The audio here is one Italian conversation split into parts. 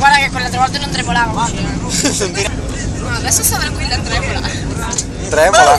Guarda che quelle altre volte non tremolava. No, adesso sta tranquilla, tremola. Tremola.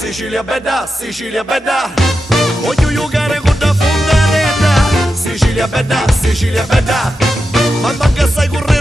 Sicilia bella, Sicilia bella Voglio giocare con la fontanella Sicilia bella, Sicilia bella Ma manca sai correre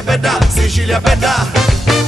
Sicilia bella, Sicilia bella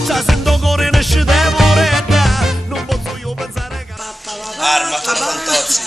Già sento cuore ne scende moretta Non posso io pensare che Armatura Fantozzi,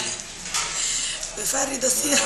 Per fare ridossia.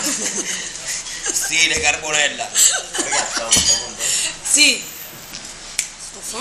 stile Carbonella. Sì.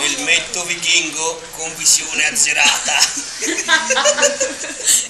Elmetto vichingo con visione azzerata.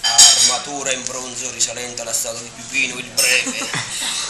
Armatura in bronzo risalente alla statua di Pipino il Breve.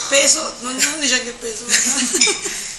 Peso, non, non dice che peso.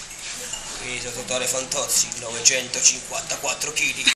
Peso totale Fantozzi 954 kg.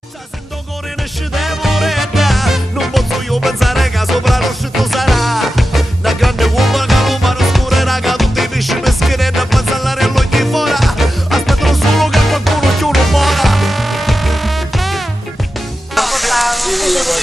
Moretta Non posso io pensare che sopra lo sarà Una grande uomo che lo mare Che tutti i pesci mescheretti a passare all'occhio fuori Aspettano solo che qualcuno chiude fuori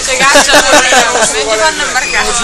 Ci cacciano, meglio vanno imbarcati.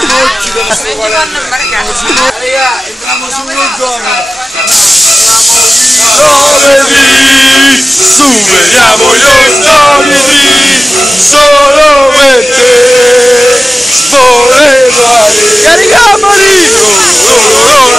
Meglio vanno imbarcati. Giovedì. Superiamo gli ottimi solo per te. Volevo carichiamoli! No,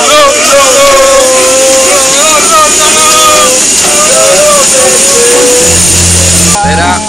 no, no, no. era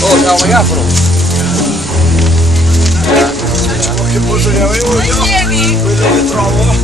oh ciao megaforo che posto che avevo io quello che trovo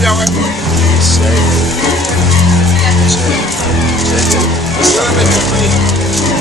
0 60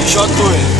18 euro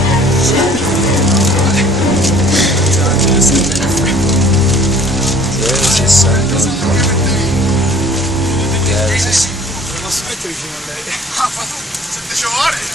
Zero sessanta Zero sessanta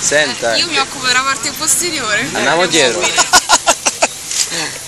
Senta, Io mi occupo della parte posteriore. andiamo dietro.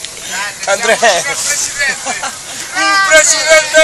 Andrea. Un presidente!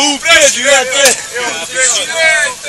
Un presidente! Un presidente!